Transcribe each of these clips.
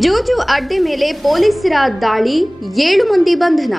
ಜೂಜು ಅಡ್ಡೆ ಮೇಲೆ ಪೊಲೀಸರ ದಾಳಿ, ಏಳು ಮಂದಿ ಬಂಧನ.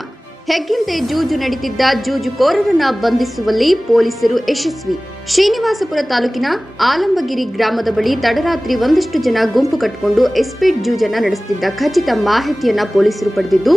ಹೆಗ್ಗಿಂತೆ ಜೂಜು ನಡೀತಿದ್ದ ಜೂಜುಕೋರರನ್ನ ಬಂಧಿಸುವಲ್ಲಿ ಪೊಲೀಸರು ಯಶಸ್ವಿ. ಶ್ರೀನಿವಾಸಪುರ ತಾಲೂಕಿನ ಆಲಂಬಗಿರಿ ಗ್ರಾಮದ ಬಳಿ ತಡರಾತ್ರಿ ಒಂದಷ್ಟು ಜನ ಗುಂಪು ಕಟ್ಟಿಕೊಂಡು ಎಸ್ಪೀಡ್ ಜೂಜನ್ನ ನಡೆಸುತ್ತಿದ್ದ ಖಚಿತ ಮಾಹಿತಿಯನ್ನ ಪೊಲೀಸರು ಪಡೆದಿದ್ದು,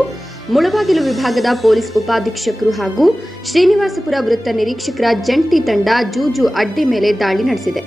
ಮುಳಬಾಗಿಲು ವಿಭಾಗದ ಪೊಲೀಸ್ ಉಪಾಧೀಕ್ಷಕರು ಹಾಗೂ ಶ್ರೀನಿವಾಸಪುರ ವೃತ್ತ ನಿರೀಕ್ಷಕರ ಜಂಟಿ ತಂಡ ಜೂಜು ಅಡ್ಡೆ ಮೇಲೆ ದಾಳಿ ನಡೆಸಿದೆ.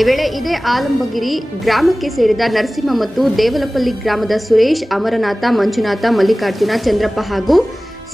ಈ ವೇಳೆ ಇದೇ ಆಲಂಬಗಿರಿ ಗ್ರಾಮಕ್ಕೆ ಸೇರಿದ ನರಸಿಂಹ ಮತ್ತು ದೇವಲಪಲ್ಲಿ ಗ್ರಾಮದ ಸುರೇಶ್, ಅಮರನಾಥ, ಮಂಜುನಾಥ, ಮಲ್ಲಿಕಾರ್ಜುನ, ಚಂದ್ರಪ್ಪ ಹಾಗೂ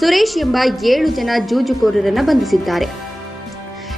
ಸುರೇಶ್ ಎಂಬ ಏಳು ಜನ ಜೂಜುಕೋರರನ್ನು ಬಂಧಿಸಿದ್ದಾರೆ.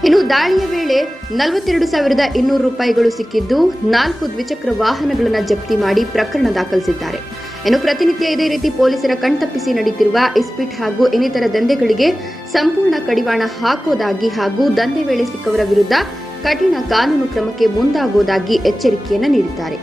ಇನ್ನು ದಾಳಿಯ ವೇಳೆ ನಲವತ್ತೆರಡು ಸಾವಿರದ ಇನ್ನೂರು ರೂಪಾಯಿಗಳು ಸಿಕ್ಕಿದ್ದು ನಾಲ್ಕು ದ್ವಿಚಕ್ರ ವಾಹನಗಳನ್ನು ಜಪ್ತಿ ಮಾಡಿ ಪ್ರಕರಣ ದಾಖಲಿಸಿದ್ದಾರೆ. ಇನ್ನು ಪ್ರತಿನಿತ್ಯ ಇದೇ ರೀತಿ ಪೊಲೀಸರ ಕಣ್ತಪ್ಪಿಸಿ ನಡೆಯುತ್ತಿರುವ ಇಸ್ಪಿಟ್ ಹಾಗೂ ಇನ್ನಿತರ ದಂಧೆಗಳಿಗೆ ಸಂಪೂರ್ಣ ಕಡಿವಾಣ ಹಾಕೋದಾಗಿ ಹಾಗೂ ದಂಧೆ ವೇಳೆ ಸಿಕ್ಕವರ ವಿರುದ್ಧ ಕಠಿಣ ಕಾನೂನು ಕ್ರಮಕ್ಕೆ ಮುಂದಾಗುವುದಾಗಿ ಎಚ್ಚರಿಕೆಯನ್ನು ನೀಡಿದ್ದಾರೆ.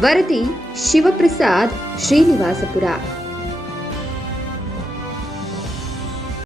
ವರದಿ ಶಿವಪ್ರಸಾದ್ ಶ್ರೀನಿವಾಸಪುರ.